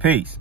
Peace.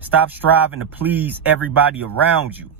Stop striving to please everybody around you.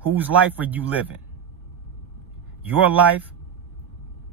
Whose life are you living? Your life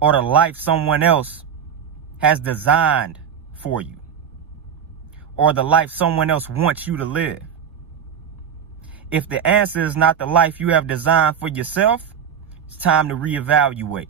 or the life someone else has designed for you? Or the life someone else wants you to live? If the answer is not the life you have designed for yourself, it's time to reevaluate.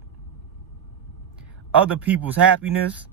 Other people's happiness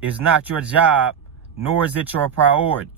is not your job, nor is it your priority.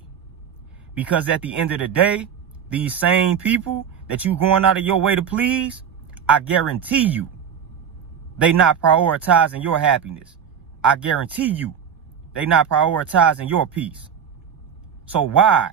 Because at the end of the day, these same people that you going out of your way to please, I guarantee you, they not prioritizing your happiness. I guarantee you, they not prioritizing your peace. So why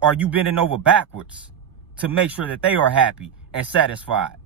are you bending over backwards to make sure that they are happy and satisfied?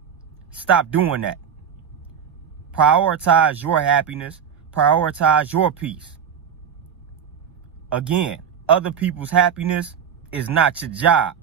Stop doing that. Prioritize your happiness. Prioritize your peace. Again, other people's happiness is not your job.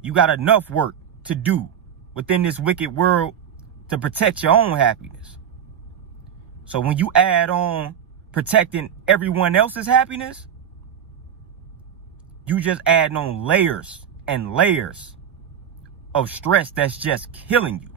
You got enough work to do within this wicked world to protect your own happiness. So when you add on protecting everyone else's happiness, you just add on layers and layers of stress that's just killing you.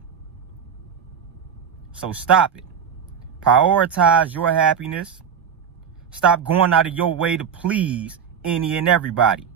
So stop it. Prioritize your happiness. Stop going out of your way to please any and everybody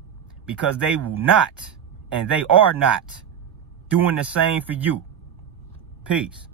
because they will not and they are not doing the same for you. Peace.